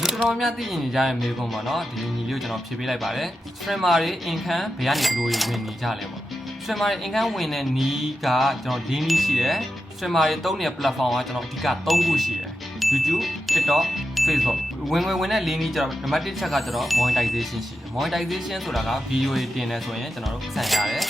လူတော်တော်များသိရင်နေကြတဲ့မေကွန်ပေါ့နော်ဒီညီလေးကိုကျွန်တော်ဖြေပေးလိုက်ပါတယ် streamer တွေ income ဘယ်ကနေဘလို့ဝင်နေကြလဲပေါ့ streamer တွေ income ဝင်တဲ့နီးကကျွန်တော်၄နီးရှိတယ် streamer တွေတုံးနေတဲ့ platform ကကျွန်တော်အဓိက၃ခုရှိတယ် YouTube TikTok Facebook ဝင်ဝင်ဝင်တဲ့၄နီးကျတော့နံပါတ်1ချက်ကကျတော့ monetization ရှိတယ် monetization ဆိုတာကဗီဒီယိုတွေတင်နေဆိုရင်ကျွန်တော်တို့ပတ်စံရတယ်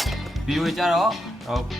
ဗီဒီယိုတွေကျတော့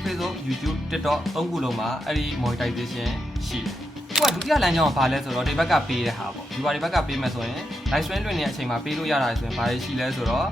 Facebook YouTube TikTok ၃ခုလုံးမှာအဲ့ဒီ monetization ရှိတယ် ကိုကဒုတိယလမ်းကြောင်းကဘာလဲဆိုတော့ဒီဘက်ကပေးတဲ့ဟာပေါ့ဒီဘာဒီဘက်ကပေးမယ်ဆိုရင် live stream လွှင့်နေတဲ့အချိန်မှာပေးလို့ရတာဆိုရင်ဘာတွေရှိလဲဆိုတော့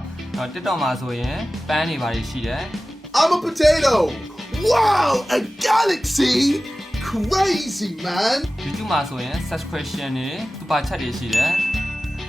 TikTok မှာဆိုရင် ban တွေဘာတွေရှိတယ် I'm a potato. Wow, a galaxy. Crazy, man. YouTube မှာဆိုရင် subscription တွေ super chat တွေရှိတယ်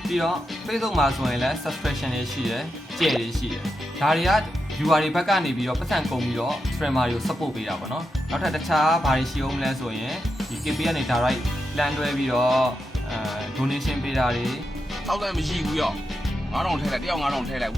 ပြီးတော့ Facebook မှာဆိုရင်လည်း subscription တွေရှိတယ်ကြဲတွေရှိတယ်ဒါတွေက viewer တွေဘက်ကနေပြီးတော့ပတ်စံကုန်ပြီးတော့ streamer တွေကို support ပေးတာပေါ့နော်နောက်ထပ်တခြားဘာတွေရှိအောင်မလဲဆိုရင်ဒီ KP ကနေ direct plan တွဲပြီးတော့အဲ donation ပေးတာတွေတောက်တယ်မရှိဘူးရော9000ထဲလိုက်တယောက်9000ထဲလိုက်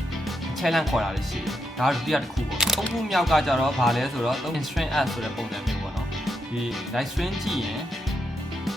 challenge ခေါ်တာတွေရှိတယ်ဒါကဒုတိယတစ်ခုပေါ့သုံးခုမြောက်ကကြတော့ဘာလဲဆိုတော့ stream ad ဆိုတဲ့ပုံစံမျိုးပေါ့နော်ဒီ live stream ကြည့်ရင်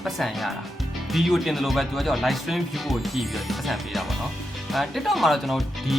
ပတ်စံရတာ ဗီဒီယိုတင်တယ်လို့ပဲသူကကြော live stream view ကိုကြည့်ပြီးတော့ပတ်စံပေးတာပေါ့နော်အဲ TikTok မှာတော့ကျွန်တော်ဒီ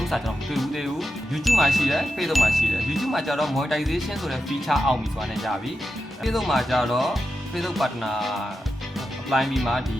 ဥစ္စာကျွန်တော်မတွေ့ဘူးသေးဘူး YouTube မှာရှိတယ် Facebook မှာရှိတယ် YouTube မှာကျတော့ monetization ဆိုတဲ့ feature အောင်ပြီဆိုတာနဲ့ကြာပြီ Facebook မှာကျတော့ Facebook partner apply ပြီးမှဒီ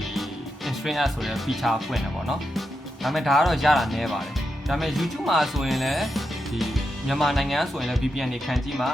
stream ad ဆိုတဲ့ feature ဖွင့်တယ်ပေါ့နော်ဒါပေမဲ့ဒါကတော့ရတာနည်းပါတယ်ဒါပေမဲ့ YouTube မှာဆိုရင်လည်းဒီမြန်မာနိုင်ငံဆိုရင်လည်း VPN တွေခံကြည့်မှ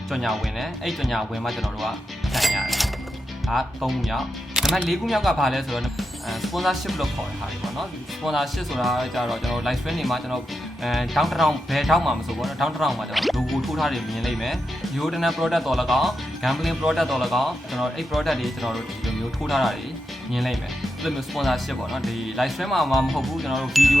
ကြော်ညာဝင်တယ်အဲ့ကြော်ညာဝင်မှကျွန်တော်တို့ကခံရတယ် ဒါ၃ခုမြောက်ဒါပေမဲ့၄ခုမြောက်ကဘာလဲဆိုတော့အဲ sponsorship လို့ခေါ်တဲ့ဟာတွေပေါ့နော် sponsorship ဆိုတာကြတော့ကျွန်တော် live stream တွေမှာကျွန်တော်အဲ down down ဘယ် down မှာမဆိုပေါ့နော် down down မှာကျွန်တော် logo ထိုးထားတယ်မြင်လိမ့်မယ် Yodener product တော်လည်းကောင်း gambling product တော်လည်းကောင်းကျွန်တော်အဲ့ product တွေကျွန်တော်တို့ဒီလိုမျိုးထိုးထားတာတွေမြင်လိမ့်မယ်အဲ့လိုမျိုး sponsorship ပေါ့နော်ဒီ live stream မှာမဟုတ်ဘူးကျွန်တော်တို့ video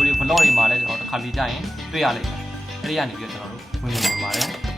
တွေ vlog တွေမှာလည်းကျွန်တော်တစ်ခါလေကြာရင်တွေ့ရလိမ့်မယ်အဲ့ဒီကနေပြီးတော့ကျွန်တော်တို့ဝင်နေပါတယ်